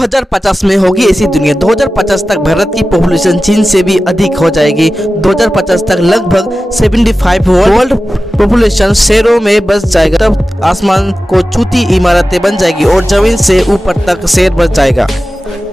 2050 में होगी ऐसी दुनिया। 2050 तक भारत की पॉपुलेशन चीन से भी अधिक हो जाएगी। 2050 तक लगभग 75 वर्ल्ड पॉपुलेशन शहरों में बस जाएगा। तब आसमान को छूती इमारतें बन जाएगी और ज़मीन से ऊपर तक शेर बच जाएगा।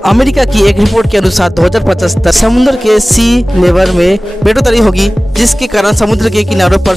अमेरिका की एक रिपोर्ट के अनुसार 2050 तक समुद्र के सी लेवल में बढ़ोतरी होगी, जिसके कारण समुद्र के किनारों पर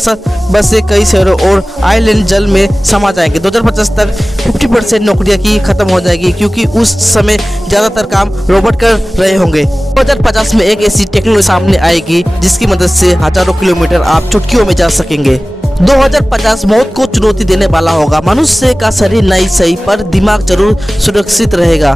बसे कई शहरों और आइलैंड जल में समा जाएँगे। 2050 तक 50 परसेंट नौकरियाँ की खत्म हो जाएगी, क्योंकि उस समय ज़्यादातर काम रोबोट कर रहे होंगे। 2050 में एक ऐसी टेक्नोलॉजी सामने आएगी, जिसकी मदद से हज़ारों किलोमीटर आप चुटकियों में जा सकेंगे। 2050 मौत को चुनौती देने वाला होगा। मनुष्य का शरीर नहीं सही पर दिमाग ज़रूर सुरक्षित रहेगा।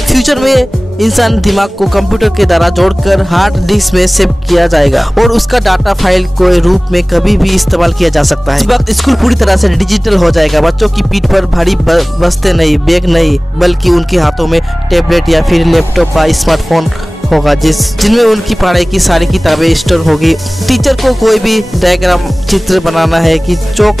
फ्यूचर में इंसान दिमाग को कंप्यूटर के द्वारा जोड़कर हार्ड डिस्क में सेव किया जाएगा और उसका डाटा फ़ाइल के रूप में कभी भी इस्तेमाल किया जा सकता है। इस वक्त स्कूल पूरी तरह से डिजिटल हो जाएगा। बच्चों की पीठ पर भारी बस्ते नहीं बैग नहीं बल्कि उनके हाथों में टेबलेट या फिर लैपटॉप या स्मार्टफ़ोन होगा जिस जिनमें उनकी पढ़ाई की सारी किताबें स्टोर होगी। टीचर को कोई भी डायग्राम चित्र बनाना है कि चौक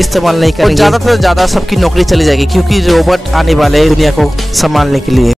इस्तेमाल नहीं करेंगे। ज़्यादा से ज़्यादा सबकी नौकरी चली जाएगी क्योंकि रोबोट आने वाले दुनिया को संभालने के लिए।